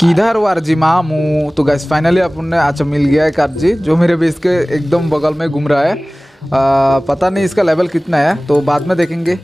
किधर वो आरजी मामू तो गैस फाइनली अपन ने अच्छा मिल गया एक आरजी जो मेरे बेस के एकदम बगल में घूम रहा है। आ, पता नहीं इसका लेवल कितना है तो बाद में देखेंगे।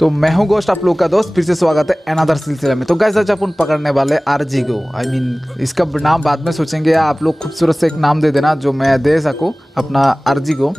तो मैं हूँ गोस्ट आप लोग का दोस्त फिर से स्वागत है अनदर सिलसिले में। तो गैस आज अपन पकड़ने वाले आरजी को आई मीन इसका नाम बाद में सोचेंगे। आप लोग खूबसूरत से एक नाम दे देना जो मैं दे सकूँ अपना आरजी को।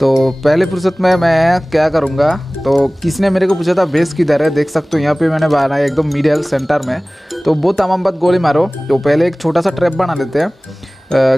तो पहले फुर्सत में मैं क्या करूँगा? तो किसने मेरे को पूछा था, बेस किधर है, देख सकते हो, यहाँ पे मैंने बनाया एकदम मिडियल सेंटर में। तो वो तमाम बात गोली मारो। तो पहले एक छोटा सा ट्रैप बना लेते हैं।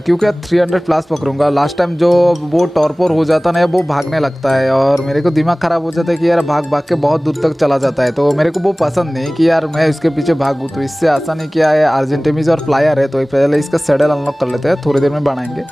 क्योंकि 300 प्लस पकड़ूँगा। लास्ट टाइम जो वो टॉर्पोर हो जाता ना, वो भागने लगता है और मेरे को दिमाग ख़राब हो जाता है कि यार भाग भाग के बहुत दूर तक चला जाता है। तो मेरे को वो पसंद नहीं कि यार मैं इसके पीछे भागूँ। तो इससे आसान है क्या है अर्जेंटेमिज और फ्लायर है तो पहले इसका सेडल अनलॉक कर लेते हैं। थोड़ी देर में बनाएँगे।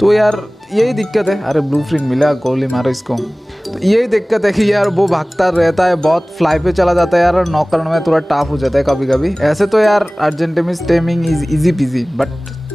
तो यार यही दिक्कत है। अरे ब्लू प्रिंट मिला, गोली मारो इसको। तो यही दिक्कत है कि यार वो भागता रहता है, बहुत फ्लाई पे चला जाता है यार और में थोड़ा टफ हो जाता है कभी कभी ऐसे तो यार Argentavis taming is easy peasy but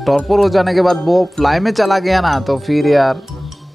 torpor हो जाने के बाद वो फ्लाई में चला गया ना तो फिर यार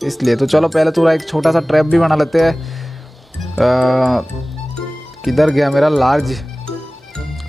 इसलिए तो चलो पहले थोड़ा एक छोटा सा ट्रैप भी बना लेते हैं। किधर गया मेरा? लार्ज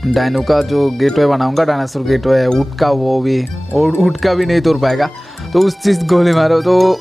डायनो का जो गेटवे बनाऊँगा डायनासोर गेटवे है, ऊट का वो भी, और ऊट का भी नहीं तोड़ पाएगा। तो उस चीज़ गोली मारो तो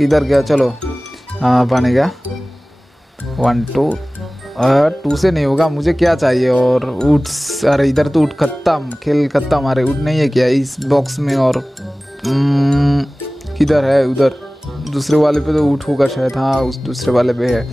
इधर गया? चलो। हाँ बनेगा। वन टू टू से नहीं होगा मुझे क्या चाहिए? और उठ अरे इधर तो ऊट खत्म खेल खत्म। अरे उठ नहीं है क्या इस बॉक्स में? और हम्म, किधर है? उधर। दूसरे वाले पे तो उठ होगा शायद। हाँ उस दूसरे वाले पे है।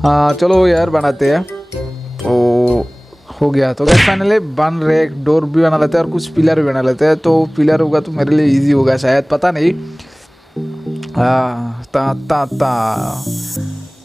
हाँ चलो यार बनाते हैं। तो हो गया। तो गैस फाइनली बन रहे डोर भी बना लेते हैं और कुछ पिलर भी बना लेते हैं। तो पिलर होगा तो मेरे लिए इजी होगा शायद। पता नहीं। हाँ ता ता ता।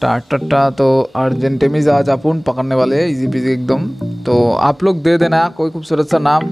टा टा टा तो अर्जेंटेमिज आज अपन पकड़ने वाले हैं इजी पीजी एकदम। तो आप लोग दे देना कोई खूबसूरत सा नाम।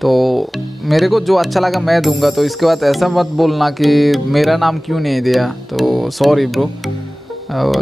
तो मेरे को जो अच्छा लगा मैं दूँगा। तो इसके बाद ऐसा मत बोलना कि मेरा नाम क्यों नहीं दिया। तो सॉरी ब्रो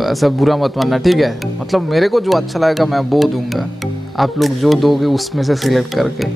ऐसा बुरा मत मानना ठीक है? मतलब मेरे को जो अच्छा लगेगा मैं वो दूँगा। आप लोग जो दोगे उसमें से सिलेक्ट करके।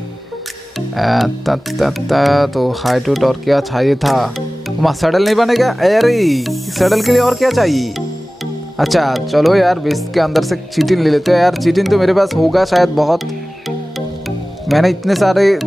आ, ता, ता, ता, तो हाइट और क्या चाहिए था। वहाँ सडल नहीं बनेगा? अरे, सडल के लिए और क्या चाहिए? अच्छा चलो यार बेस के अंदर से चीटिन ले लेते हैं। यार चीटिन तो मेरे पास होगा शायद बहुत। मैंने इतने सारे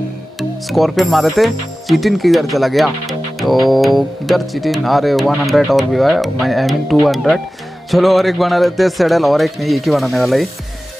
स्कॉर्पियन मारे थे चीटिन किधर चला गया? तो किधर चीटिन अरे, वन हंड्रेड और भी है। I mean two hundred. चलो, और एक बना लेते हैं, सेडल। और एक नहीं, एक ही बनाने वाला ही।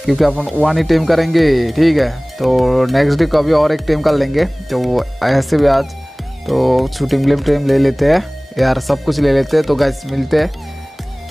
क्योंकि अपन वन ही टीम करेंगे, ठीक है? तो नेक्स्ट डे कभी और एक टीम कर लेंगे। तो ऐसे भी आज तो शूटिंग ब्लिम टीम ले लेते हैं। यार, सब कुछ ले लेते हैं। तो गैस मिलते हैं।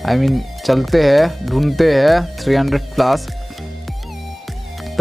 आई मीन चलते हैं, ढूंढते हैं। 300 प्लस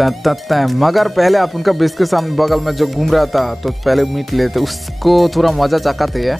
त- त- त- मगर पहले आप उनका बेस के सामने बगल में जो घूम रहा था तो पहले मीट लेते। उसको थोड़ा मज़ा चकाते हैं।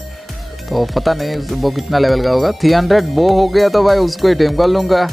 तो पता नहीं वो कितना लेवल का होगा। 300 वो हो गया तो भाई उसको ही टेम कर लूँगा।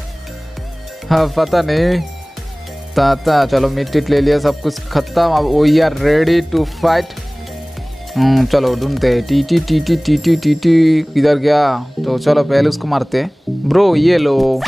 हाँ पता नहीं। ता ता, चलो मीट टिट ले लिया, सब कुछ खत्म। अब वो आर रेडी टू फाइट चलो ढूंढते। टी टी टी टी टी टी टी टी किधर गया। तो चलो पहले उसको मारते। ब्रो ये लो।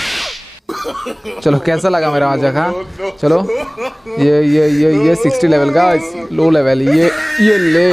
चलो कैसा लगा मेरा वहाँ जगह चलो ये ये ये ये सिक्सटी लेवल का लो लेवल ये ये ले।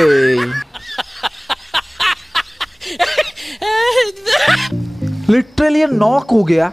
लिटरली नॉक हो गया।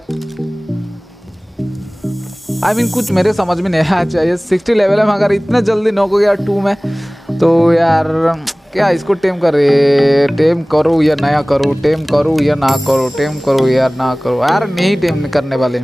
आई I मीन mean, कुछ मेरे समझ में नहीं आया। चाहिए सिक्सटी लेवल है मगर इतने जल्दी नॉक हो गया टू में। तो यार क्या इसको टेम करे टेम करो या नया करो? टेम करो या ना करो? टेम करो या ना करो? यार नहीं टेम करने वाले।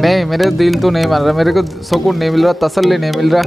नहीं मेरे दिल तो नहीं मान रहा। मेरे को सुकून नहीं मिल रहा तसल्ली नहीं मिल रहा।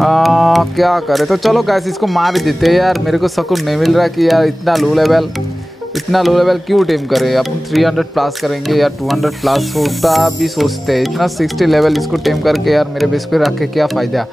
आ, क्या करे? तो चलो गैस इसको मार देते यार। मेरे को सुकून नहीं मिल रहा कि यार इतना लो लेवल इतना लो लेवल क्यों टेम करे? अपन 300 प्लस करेंगे या 200 प्लस होता भी सोचते हैं। इतना 60 लेवल इसको टेम करके यार मेरे बेस पे रख के क्या फ़ायदा?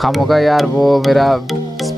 खाम होगा यार वो मेरा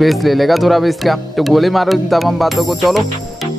स्पेस ले लेगा थोड़ा भी इसका। तो गोली मारो इन तमाम बातों को। चलो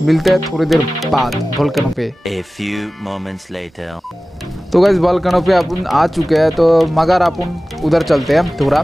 मिलते हैं थोड़ी देर बाद वोल्कनो पे। A few moments later. तो गैस वोल्कनो पे अपन आ चुके हैं तो मगर अपन उधर चलते हैं थोड़ा।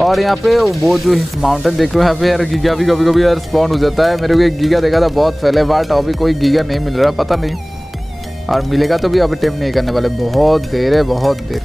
और यहाँ पे वो जो माउंटेन देख रहे हो यहाँ पे यार गीगा भी कभी कभी यार स्पॉन हो जाता है। मेरे को एक गीगा देखा था बहुत पहले बट अभी कोई गीगा नहीं मिल रहा पता नहीं। और मिलेगा तो भी अभी टेम नहीं करने वाले। बहुत देर है बहुत देर।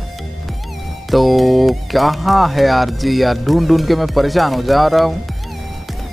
तो कहाँ है यार जी यार? ढूंढ ढूंढ के मैं परेशान हो जा रहा हूँ।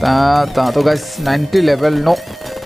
ता, ता, तो गैस 90 लेवल नो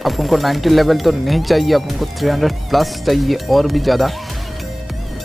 अपन को 90 लेवल तो नहीं चाहिए अपन को 300 प्लस चाहिए और भी ज़्यादा।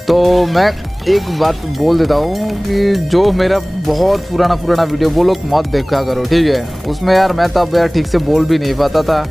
तो मैं एक बात बोल देता हूँ कि जो मेरा बहुत पुराना पुराना वीडियो वो लोग मत देखा करो ठीक है? उसमें यार मैं तब यार ठीक से बोल भी नहीं पाता था।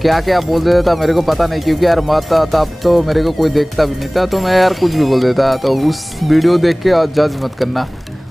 क्या क्या बोल देता था मेरे को पता नहीं क्योंकि यार मत तब तो मेरे को कोई देखता भी नहीं था तो मैं यार कुछ भी बोल देता। तो उस वीडियो देख के और जज मत करना।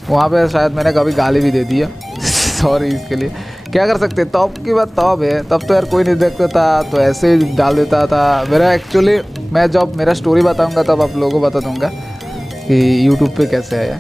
वहाँ पर शायद मैंने कभी गाली भी दे दिया सॉरी इसके लिए। क्या कर सकते? तब की बात तब है। तब तो यार कोई नहीं देखता था तो ऐसे ही डाल देता था। मेरा एक्चुअली मैं जब मेरा स्टोरी बताऊँगा, तब आप लोगों को बता दूँगा कि यूट्यूब पे कैसे आया।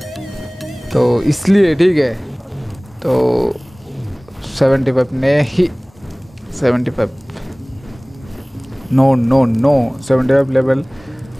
तो इसलिए, ठीक है। तो सेवेंटी फाइव नहीं seventy five no no no seventy five level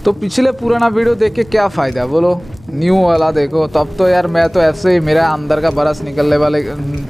तो पिछले पुराना वीडियो देख के क्या फ़ायदा, बोलो। न्यू वाला देखो तब तो यार मैं तो ऐसे ही मेरा अंदर का बरस निकलने वाले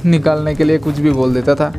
निकालने के लिए कुछ भी बोल देता था।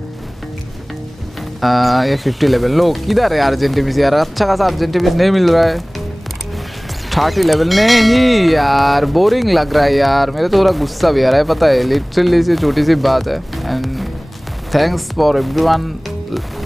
आ, ये फिफ्टी लेवल लो किधर है अर्जेंटिमिस यार? अच्छा खासा अर्जेंटिमिस नहीं मिल रहा है। थर्टी लेवल नहीं यार बोरिंग लग रहा है यार। मेरे तो थोड़ा गुस्सा भी आ रहा है पता है। लिटरली सी छोटी सी बात है। And thanks for everyone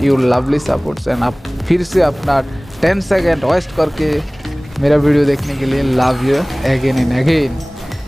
you lovely supports and आप फिर से अपना टेन सेकेंड वेस्ट करके मेरा वीडियो देखने के लिए love you again and again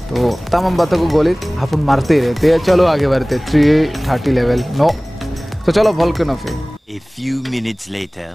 तो तमाम बातों को गोली अपन मारते ही रहते हैं। चलो आगे बढ़ते थ्री थर्टी लेवल नो तो चलो वॉल्केनो फिर। A few minutes later.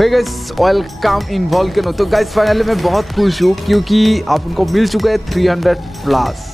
Hey guys welcome in volcano तो गाइस फाइनली मैं बहुत खुश हूँ क्योंकि आप उनको मिल चुका है 300 प्लस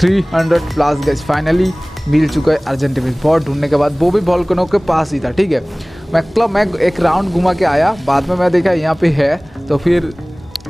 300 प्लस गाइस फाइनली मिल चुका है अर्जेंटीना बहुत ढूँढने के बाद वो भी वॉल्केनो के पास ही था ठीक है? मैं क्लब मैं एक राउंड घुमा के आया बाद में मैं देखा यहाँ पे है तो फिर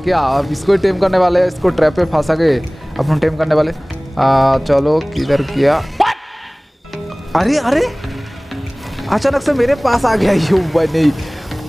क्या अब इसको टेम करने वाले हैं? इसको ट्रैप पे फंसा के अपन टेम करने वाले आ, चलो किधर किया? अरे अरे! अचानक से मेरे पास आ गया यू भाई नहीं।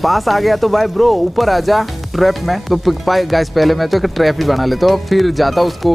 पास आ गया तो भाई ब्रो ऊपर आ जा। ट्रैप में। तो पाए गाइस पहले मैं तो एक ट्रैप ही बना लेता हूँ फिर जाता उसको।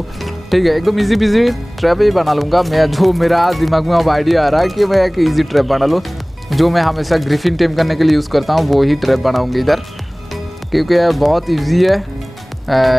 ठीक है, एकदम इजी बिज़ी ट्रैप ही बना लूँगा मैं। जो मेरा दिमाग में अब आइडिया आ रहा है कि मैं एक ईजी ट्रैप बना लूँ, जो मैं हमेशा ग्रिफिन टेम करने के लिए यूज़ करता हूँ, वो ही ट्रैप बनाऊँगी इधर। क्योंकि बहुत ईजी है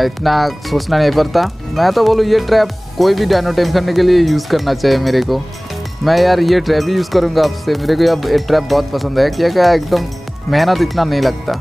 इतना सोचना नहीं पड़ता। मैं तो बोलूँ, ये ट्रैप कोई भी डायनो टेम करने के लिए यूज़ करना चाहिए मेरे को। मैं यार ये ट्रैप ही यूज़ करूँगा आपसे मेरे को यार ये ट्रैप बहुत पसंद है क्या क्या एकदम मेहनत इतना नहीं लगता।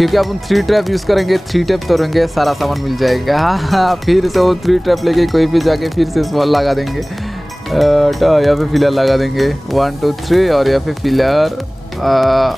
क्योंकि अपन थ्री ट्रैप यूज़ करेंगे थ्री ट्रैप तोड़ेंगे सारा सामान मिल जाएगा। हाँ हाँ फिर से वो थ्री ट्रैप लेके कोई भी जाके फिर से स्मॉल लगा देंगे। तो यहाँ पे फिलर लगा देंगे। वन टू थ्री और यहाँ पे फिलर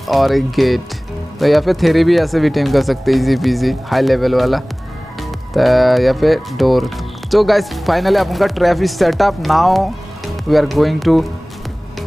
और एक गेट तो यहाँ पे थेरी भी ऐसे भी टीम कर सकते इजी पीजी हाई लेवल वाला। तो यहाँ पे डोर तो गाइस फाइनली अपन का traffic setup now we are going to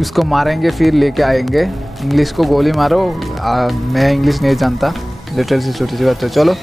उसको मारेंगे फिर लेके आएँगे। इंग्लिश को गोली मारो। आ, मैं इंग्लिश नहीं जानता। लिटरल से छोटी सी बात है। चलो।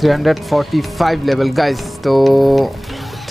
345 लेवल गाइस तो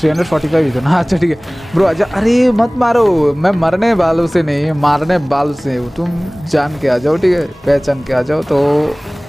345 ही तो ना? अच्छा ठीक है। ब्रो अच्छा अरे, मत मारो। मैं मरने वालों से नहीं, मारने वालों से हूँ। तुम जान के आ जाओ, ठीक है? पहचान के आ जाओ तो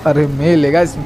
अरे, मेल है गाइस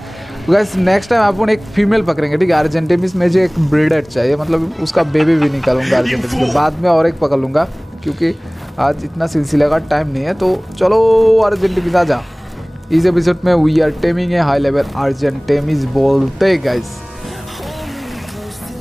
गाइस नेक्स्ट टाइम अपन एक फीमेल पकड़ेंगे, ठीक है? अर्जेंटिमिस में जो एक ब्रीडर चाहिए। मतलब उसका बेबी भी निकालूँगा अर्जेंटिमिस बाद में और एक पकड़ लूँगा क्योंकि आज इतना सिलसिला का टाइम नहीं है तो चलो अर्जेंटिमिस आ जा इस एपिसोड में वी आर टेमिंग है हाई लेवल अर्जेंटिमिस बोलते गाइस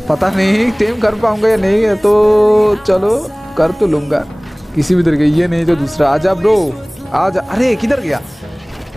पता नहीं टेम कर पाऊँगा या नहीं है तो चलो कर तो लूँगा. किसी भी तरीके ये नहीं तो दूसरा. आजा ब्रो आजा. अरे, किधर गया?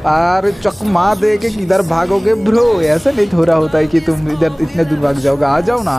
अरे, चकमा दे के किधर भागोगे ब्रो ऐसा नहीं थोड़ा होता है कि तुम इधर इतने दूर भाग जाओगे. आ जाओ ना.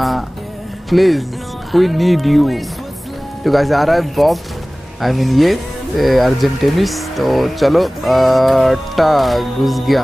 प्लीज़ वी नीड यू तो गाइस आ रहा है बॉब आई मीन ये अर्जेंटेमिस तो चलो टा घुस गया।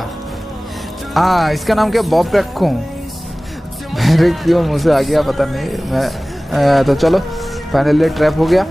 हाँ इसका नाम क्या? बॉब रखूँ। मेरे क्यों से आ गया पता नहीं। मैं आ, तो चलो फाइनली ट्रैप हो गया।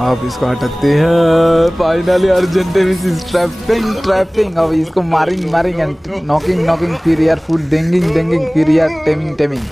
अब इसको हटाते हैं। Finally Argentina is trapping trapping. अब इसको मारिंग मारिंग एंड नॉकिंग नॉकिंग फिर यार फ़ूड देंगिंग देंगिंग फिर यार टेमिंग टेमिंग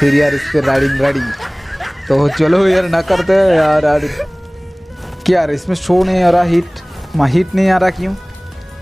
फिर यार इस पर राइडिंग राइडिंग तो चलो यार ना करते यार यार क्या यार इसमें शो नहीं आ रहा हीट हीट नहीं आ रहा क्यों?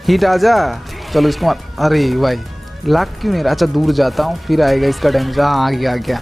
हीट आ जा। चलो इसको अरे भाई लाख क्यों नहीं रहा? अच्छा दूर जाता हूँ, फिर आएगा इसका डैमेज हाँ आ गया आ गया।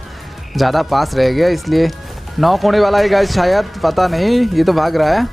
ज़्यादा पास रह गया इसलिए। नॉक होने वाला है गाइस शायद। पता नहीं, ये तो भाग रहा है।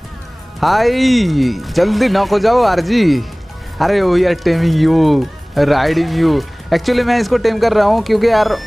हाय, जल्दी नॉक हो जाओ, आरजी। अरे ओ यार taming you riding you actually मैं इसको टेम कर रहा हूँ क्योंकि यार,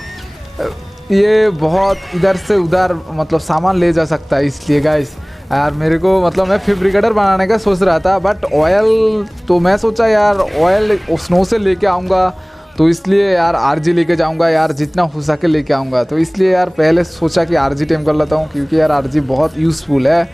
ये बहुत इधर से उधर मतलब सामान ले जा सकता है इसलिए गाइस यार, मेरे को मतलब मैं फेब्रिकेटर बनाने का सोच रहा था बट ऑयल तो मैं सोचा यार ऑयल स्नो से लेके आऊँगा तो इसलिए यार आर जी लेके जाऊँगा, यार जितना हो सके लेके आऊँगा। तो इसलिए यार पहले सोचा कि आर जी टेम कर लेता हूँ, क्योंकि यार आर जी बहुत यूज़फुल है।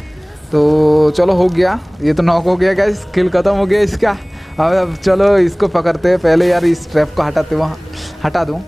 तो चलो हो गया, ये तो नॉक हो गया क्या स्किल ख़त्म हो गया इसका। अब अब चलो इसको पकड़ते हैं, पहले यार इस ट्रैप को हटाते वहाँ, हटा दूँ।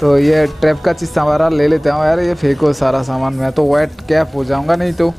तो ये ट्रैप का चीज़ सारा ले लेते हैं। यार ये फेंको सारा सामान, मैं तो वाइट कैप हो जाऊँगा, नहीं तो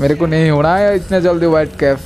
मेरे को नहीं होना है इतने जल्दी वाइट कैफ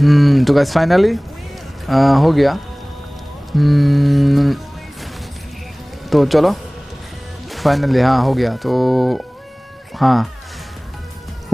हम्म, तो गैस फाइनली हो गया. हम्म, तो चलो. फाइनली हाँ हो गया. तो हाँ.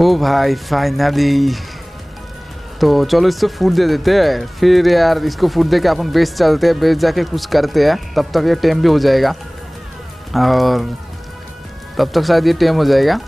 ओ भाई फाइनली तो चलो इसको फ़ूड दे देते हैं. फिर यार इसको फ़ूड दे के अपन बेस चलते हैं. बेस जाके कुछ करते हैं. तब तक ये टेम भी हो जाएगा. और तब तक शायद ये टेम हो जाएगा.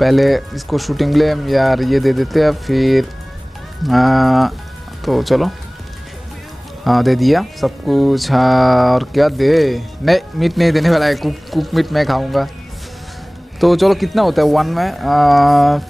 पहले इसको शूटिंग ब्लेम यार ये दे देते हैं फिर आ, तो चलो। हाँ दे दिया सब कुछ हाँ और क्या दे? नहीं मीट नहीं देने वाला है कुक कुक मीट मैं खाऊँगा। तो चलो कितना होता है वन में?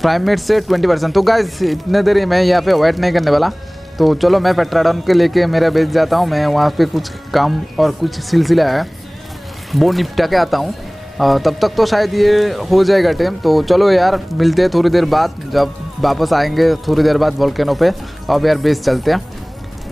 फ्राई मिनट से ट्वेंटी परसेंट तो गाइस इतने देर ही मैं यहाँ पे वेट नहीं करने वाला। तो चलो मैं पेट्राडन के लेके मेरा बेच जाता हूँ मैं वहाँ पे कुछ काम और कुछ सिलसिला है वो निपटा के आता हूँ। तब तक तो शायद ये हो जाएगा टाइम तो चलो यार, मिलते हैं थोड़ी देर बाद, जब वापस आएँगे थोड़ी देर बाद वॉल्केनो पे। अब यार बेस चलते हैं।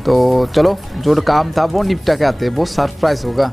तो चलो, जो काम था वो निपटा के आते हैं, वो सरप्राइज़ होगा।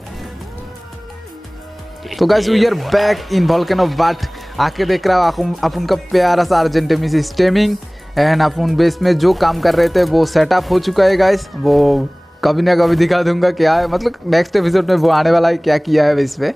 तो guys we are back in volcano but आके देख रहा हूँ अपन का प्यारा सा अर्जेंटेमिस स्टेमिंग एंड अपन बेस में जो काम कर रहे थे, वो सेटअप हो चुका है गाइस वो कभी ना कभी दिखा दूँगा क्या है। मतलब नेक्स्ट एपिसोड में वो आने वाला है, क्या किया है बेस पे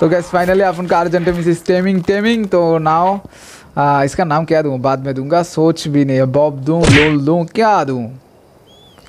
तो गैस फाइनली अपन का अर्जेंटेमिस स्टेमिंग टेमिंग तो नाव इसका नाम क्या दूँ? बाद में दूँगा। सोच भी नहीं है। बॉब दूँ लोल दूँ, क्या दूँ?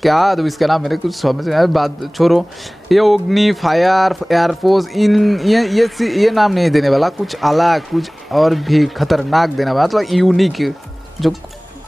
क्या दूँ? इसका नाम मेरे कुछ समझ नहीं बात छोड़ो। ये ओग्नि फायर एयरफोर्स इन, ये ये ये नाम नहीं देने वाला। कुछ अलग, कुछ और भी खतरनाक देने वाला। मतलब यूनिक जो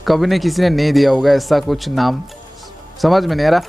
कभी ने किसी ने नहीं दिया होगा ऐसा कुछ नाम। समझ में नहीं आ रहा।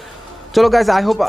चलो गाइस आई होप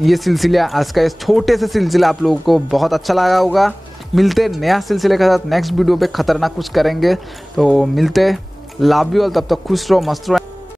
ये सिलसिला आज का इस छोटे से सिलसिला आप लोगों को बहुत अच्छा लगा होगा। मिलते नया सिलसिले के साथ। नेक्स्ट वीडियो पे खतरनाक कुछ करेंगे। तो मिलते लाभ भी और तब तक खुश रहो, मस्त रहो।